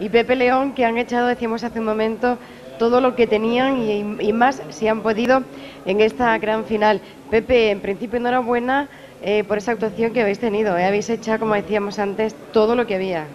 Y Pepe León, que han echado, decíamos hace un momento, todo lo que tenían y, y más si han podido en esta gran final. Pepe, en principio enhorabuena eh, por esa actuación que habéis tenido. ¿eh? Habéis echado, como decíamos antes, todo lo que había.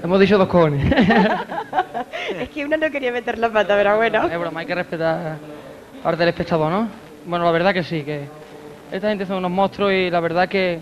Hemos dicho dos cojones. es que uno no quería meter la pata, pero bueno. es broma, hay que respetar al del espectador, ¿no? Bueno, la verdad que sí, que esta gente son unos monstruos y la verdad que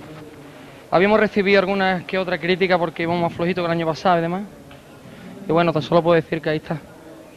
habíamos recibido algunas que otra crítica porque íbamos más flojitos que el año pasado y demás. Y bueno, tan solo puedo decir que ahí está.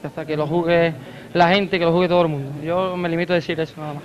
Hasta que lo juegue la gente, que lo juegue todo el mundo. Yo me limito a decir eso nada más.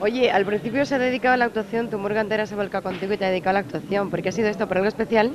Oye, al principio se ha dedicado a la actuación, tu Morgan entera se ha volcado contigo y te ha dedicado a la actuación. ¿Por qué ha sido esto? ¿Por algo especial?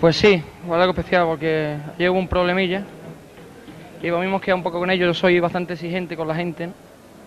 Pues sí, por algo especial, porque hubo un problemilla. Y lo mismo que un poco con ellos, yo soy bastante exigente con la gente, ¿no?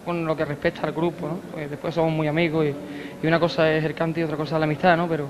con lo que respecta al grupo, ¿no? Pues después somos muy amigos y, y, una cosa es el cante y otra cosa es la amistad, ¿no? Pero,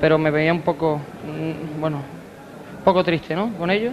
pero me veía un poco, mm, bueno, poco triste, ¿no? Con ellos,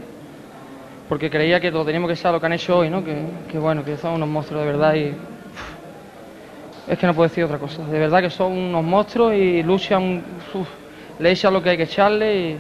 porque creía que lo teníamos que ser lo que han hecho hoy, ¿no? Que, que bueno, que son unos monstruos de verdad y es que no puedo decir otra cosa. De verdad que son unos monstruos y luchan, uf, le echan lo que hay que echarle y,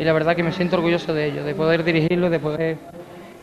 y, la verdad que me siento orgulloso de ellos, de poder dirigirlos, de poder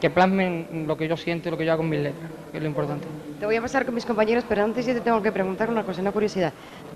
que plasmen lo que yo siento y lo que yo hago en mis letras, que es lo importante. Te voy a pasar con mis compañeros, pero antes yo te tengo que preguntar una cosa, una curiosidad.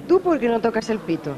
¿Tú por qué no tocas el pito?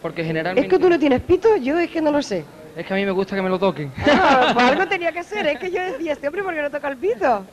Porque generalmente... Es que tú no tienes pito, yo es que no lo sé. Es que a mí me gusta que me lo toquen. Ah, pues algo tenía que ser, es que yo decía, este hombre, ¿por qué no toca el pito?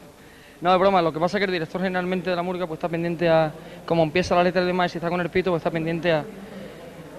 No, es broma, lo que pasa es que el director generalmente de la murga pues está pendiente a, como empieza la letra de demás y si está con el pito, pues está pendiente a,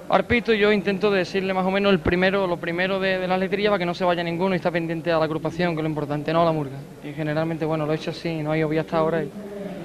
al pito y yo intento decirle más o menos el primero, lo primero de, de la letría para que no se vaya ninguno y está pendiente a la agrupación, que es lo importante, no a la murga. Y generalmente, bueno, lo he hecho así, no hay obvio hasta ahora y,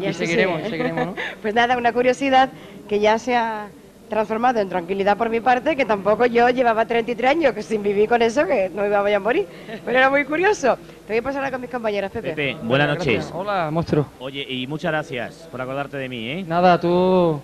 y, y seguiremos, sigue. y seguiremos, ¿no? pues nada, una curiosidad que ya se ha transformado en tranquilidad por mi parte, que tampoco yo llevaba 33 años que sin vivir con eso, que no iba a morir. Pero era muy curioso. Te voy a pasar con mis compañeras, Pepe. Pepe, buenas noches. Gracias. Hola, monstruo. Oye, y muchas gracias por acordarte de mí, ¿eh? Nada, tú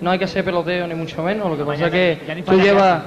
no hay que ser peloteo ni mucho menos, lo que pasa es que tú llevas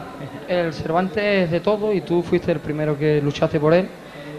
el Cervantes de todo y tú fuiste el primero que luchaste por él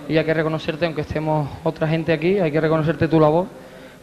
y hay que reconocerte, aunque estemos otra gente aquí, hay que reconocerte tu labor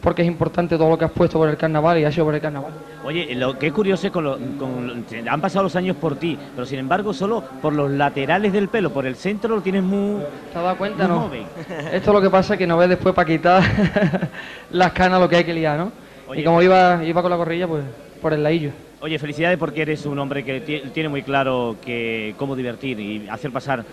porque es importante todo lo que has puesto por el carnaval y has hecho por el carnaval. Oye, lo que es curioso es con, lo, con han pasado los años por ti, pero sin embargo solo por los laterales del pelo, por el centro lo tienes muy. ¿Te has dado cuenta, no? Joven. Esto es lo que pasa que no ves después para quitar las canas lo que hay que liar, ¿no? Oye, y como iba, iba con la corrilla, pues por el ladillo. Oye, felicidades porque eres un hombre que tiene muy claro que cómo divertir y hacer pasar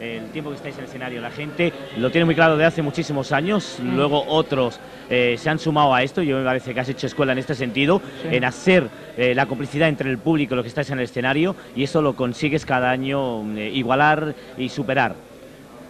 el tiempo que estáis en el escenario. La gente lo tiene muy claro de hace muchísimos años, mm. luego otros eh, se han sumado a esto. Yo me parece que has hecho escuela en este sentido, sí. en hacer eh, la complicidad entre el público y los que estáis en el escenario y eso lo consigues cada año eh, igualar y superar.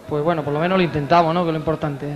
Pues bueno, por lo menos lo intentamos, ¿no? Que es lo importante.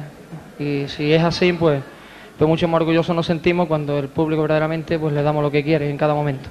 Y si es así, pues, pues mucho más orgullosos nos sentimos cuando el público verdaderamente pues le damos lo que quiere en cada momento.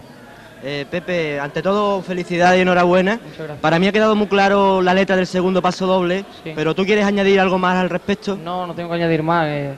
Eh, Pepe, ante todo, felicidades y enhorabuena. Para mí ha quedado muy claro la letra del segundo paso doble, sí. pero ¿tú quieres añadir algo más al respecto? No, no tengo que añadir más. Eh,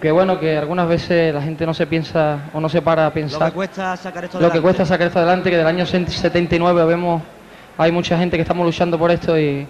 que bueno, que algunas veces la gente no se piensa o no se para a pensar. Lo que cuesta sacar esto Lo adelante. que cuesta sacar esto adelante, que del año 79 vemos, hay mucha gente que estamos luchando por esto y,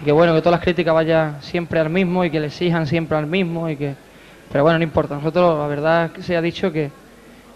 y que bueno, que todas las críticas vayan siempre al mismo y que le exijan siempre al mismo y que... Pero bueno, no importa. Nosotros, la verdad, que se ha dicho que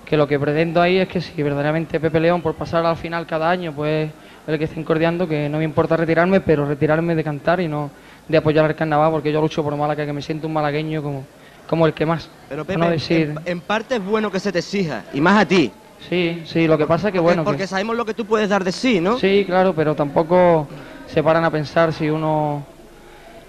que lo que pretendo ahí es que si verdaderamente Pepe León por pasar al final cada año pues el que esté incordiando que no me importa retirarme pero retirarme de cantar y no de apoyar al carnaval porque yo lucho por Málaga que me siento un malagueño como, como el que más. Pero Pepe no decir... en, en, parte es bueno que se te exija y más a ti. Sí sí lo que pasa es que bueno porque que... sabemos lo que tú puedes dar de sí no sí claro pero tampoco se paran a pensar si uno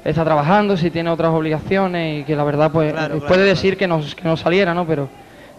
está trabajando si tiene otras obligaciones y que la verdad pues claro, puede claro, decir que no, que no saliera no pero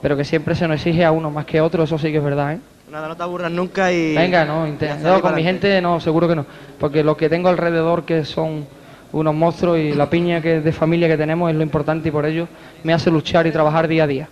pero que siempre se nos exige a uno más que a otro, eso sí que es verdad, ¿eh? Nada, no te aburras nunca y... Venga, no, intento, con mi gente no, seguro que no, porque lo que tengo alrededor que son unos monstruos y la piña que de familia que tenemos es lo importante y por ello me hace luchar y trabajar día a día.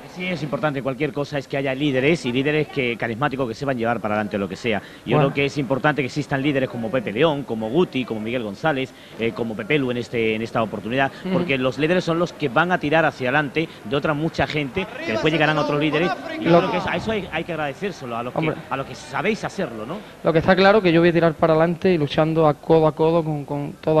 Sí es importante cualquier cosa es que haya líderes y líderes que carismáticos que sepan llevar para adelante lo que sea. Yo bueno. creo que es importante que existan líderes como Pepe León, como Guti, como Miguel González, eh, como Pepe Lu en, este, en esta oportunidad, porque los líderes son los que van a tirar hacia adelante de otra mucha gente, que después llegarán otros líderes. Y yo creo que eso, a eso hay, hay que agradecérselo, a los que, a los que sabéis hacerlo, ¿no? Lo que está claro que yo voy a tirar para adelante y luchando a codo a codo con, con todo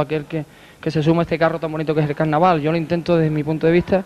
aquel que, que se suma a este carro tan bonito que es el carnaval. Yo lo intento desde mi punto de vista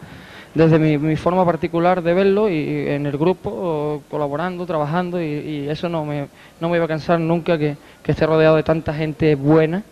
desde mi, forma particular de verlo y, en el grupo, colaborando, trabajando y, eso no me, no me iba a cansar nunca que, que esté rodeado de tanta gente buena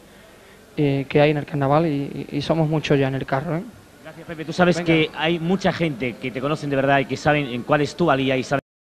eh, que hay en el carnaval y, somos muchos ya en el carro. ¿eh? Gracias Pepe, tú sabes que hay mucha gente que te conocen de verdad y que saben en cuál es tu valía y saben